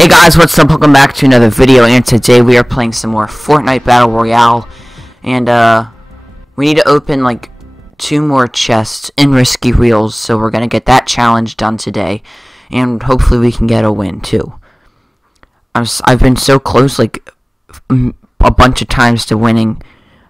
Hey guys, what's up? Welcome back to another video, and today we are playing some more Fortnite Battle Royale, and uh, we need to open like two more chests in Risky Reels, so we're gonna get that challenge done today, and hopefully we can get a win too. I'm s I've been so close, like a bunch of times to winning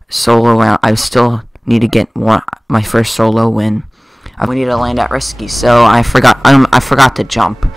solo round. I still need to get one my first solo win. We need to land at Risky, so I forgot. Um, I forgot to jump.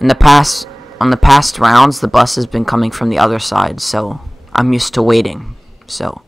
In the past on the past rounds, the bus has been coming from the other side, so I'm used to waiting. So,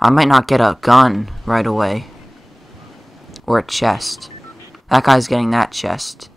I might not get a gun right away. Or a chest. That guy's getting that chest.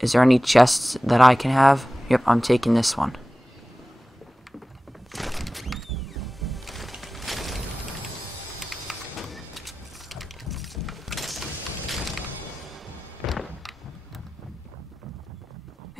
Is there any chests that I can have? Yep, I'm taking this one.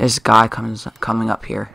This guy comes coming up here.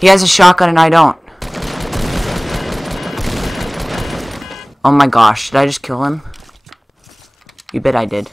He has a shotgun and I don't. Oh my gosh, did I just kill him? You bet I did.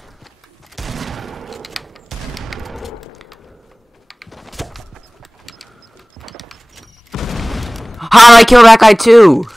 How did I kill that guy too?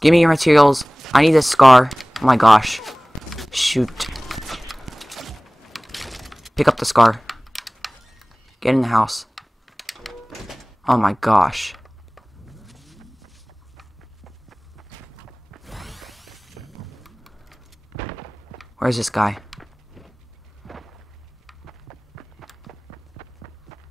Give me your materials. I need this scar. Oh my gosh. Shoot. Pick up the scar. Get in the house. Oh my gosh. Where's this guy?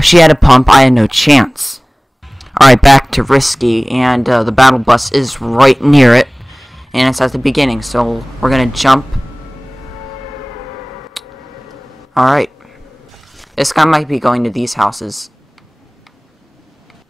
Ah, she had a pump. I had no chance. Alright, back to Risky, and uh, the battle bus is right near it. And it's at the beginning, so we're gonna jump. Alright. This guy might be going to these houses.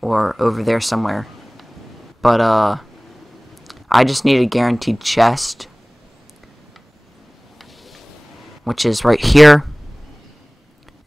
Or over there somewhere. But, uh... I just need a guaranteed chest. Which is right here.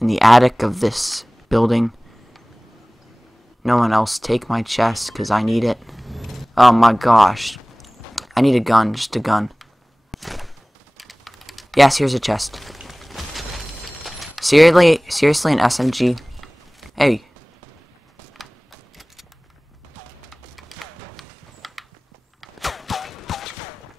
In the attic of this building. No one else take my chest because I need it. Oh my gosh. I need a gun, just a gun. Yes, here's a chest. Seriously, seriously an SMG? Hey.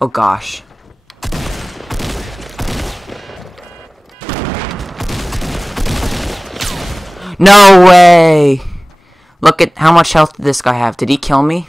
Oh gosh. No way! Look at how much health did this guy have. Did he kill me?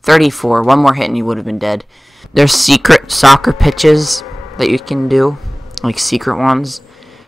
34. One more hit and he would have been dead. There's secret soccer pitches that you can do. Like secret ones.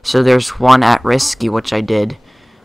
So there's one at Risky, which I did.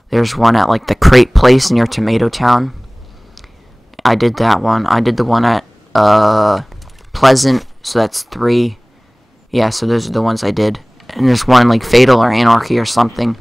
There's one at like the crate place near Tomato Town. I did that one. I did the one at uh Pleasant, so that's three. Yeah, so those are the ones I did. And there's one like Fatal or Anarchy or something.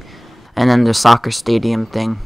And then the soccer stadium thing.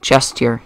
Chest here.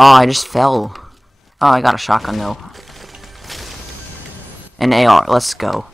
Oh, I just fell. Oh, I got a shotgun though. An AR, let's go.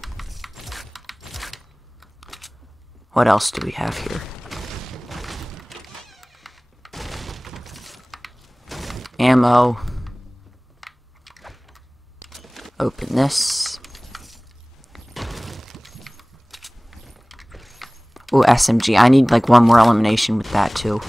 What else do we have here? Ammo. Open this. Oh, SMG. I need like one more elimination with that too.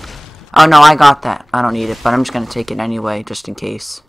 Oh no, I got that. I don't need it, but I'm just gonna take it anyway, just in case.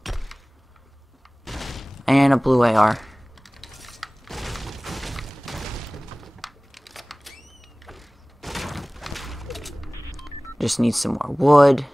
And a blue AR. Just need some more wood.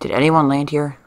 Did anyone land here?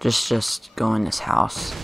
Just, just go in this house.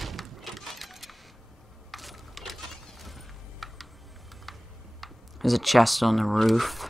There's a chest on the roof.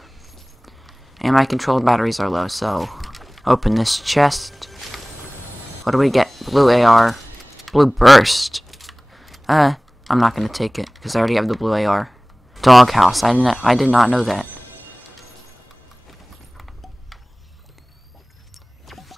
And my controlled batteries are low, so open this chest. What do we get? Blue AR. Blue burst. Uh, I'm not gonna take it because I already have the blue AR. Doghouse. I didn't. I did not know that.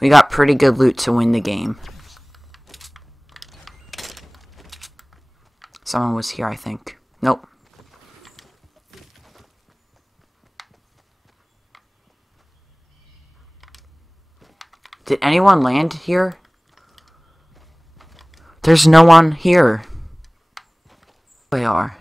We got pretty good loot to win the game. Someone was here, I think. Nope. Did anyone land here? There's no one here. They are.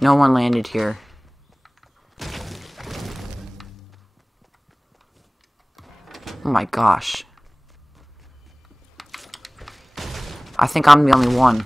No one landed here. Oh my gosh. I think I'm the only one.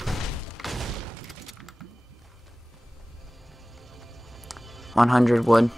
One hundred wood.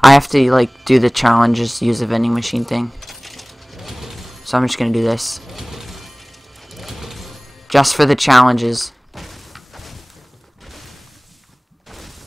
I have to, like, do the challenges, use a vending machine thing. So I'm just gonna do this. Just for the challenges.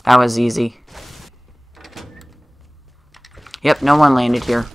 That was easy. Yep, no one landed here.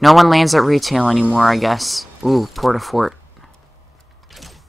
No one lands at retail anymore, I guess. Ooh, Port-a-Fort.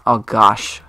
Oh gosh.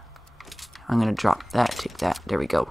I'm gonna drop that, take that. There we go.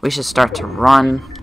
We should start to run.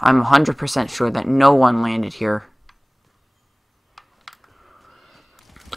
I'm 100% sure that no one landed here.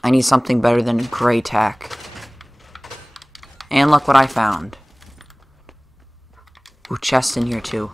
I need something better than gray tack. And look what I found. Ooh, chest in here too.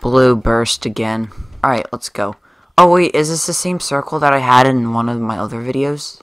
Blue burst again. Alright, let's go. Oh wait, is this the same circle that I had in one of my other videos?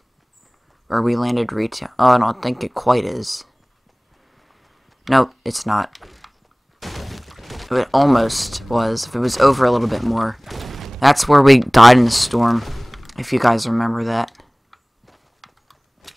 Where we landed retail? Oh, I don't think it quite is. Nope, it's not. It almost was, if it was over a little bit more. That's where we died in the storm, if you guys remember that.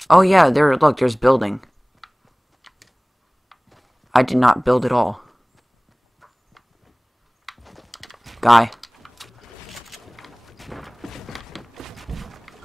Oh yeah, there, look, there's building. I did not build at all. Guy.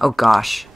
Oh gosh.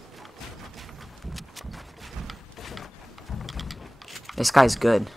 This guy's good.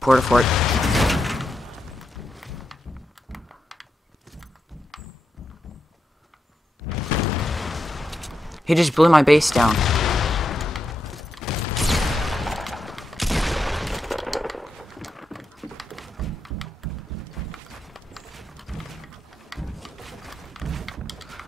Port-a-Fort. He just blew my base down.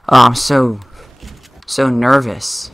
Oh, I'm so, so nervous.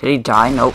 Did he die? Nope.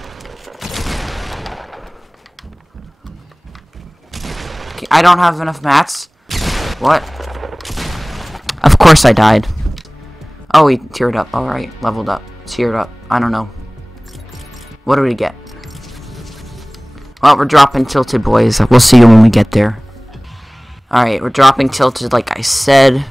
I don't have enough mats. What? Of course I died. Oh, he teared up. Alright, leveled up. Teared up. I don't know. What do we get? Well, we're dropping tilted, boys. We'll see you when we get there. Alright, we're dropping tilted like I said.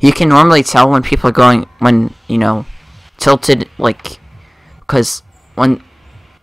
You can normally tell when people are going, when, you know, tilted, like, because when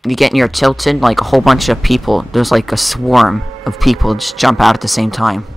you get near tilted, like a whole bunch of people, there's like a swarm of people just jump out at the same time.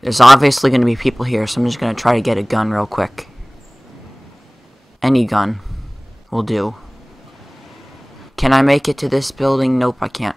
There's obviously going to be people here, so I'm just going to try to get a gun real quick. Any gun will do. Can I make it to this building? Nope, I can't.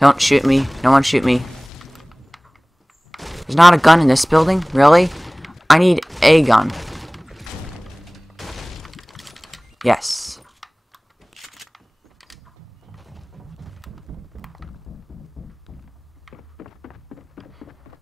Don't shoot me. No one shoot me. There's not a gun in this building? Really? I need a gun. Yes.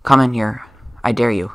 Come in here. I dare you.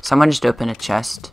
Someone just opened a chest.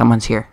Someone's here.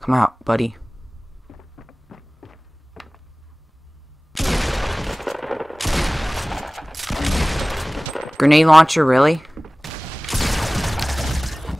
Come out, buddy. Grenade launcher, really?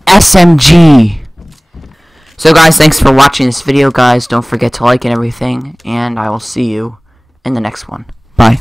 SMG! So guys, thanks for watching this video, guys. Don't forget to like and everything, and I will see you in the next one. Bye.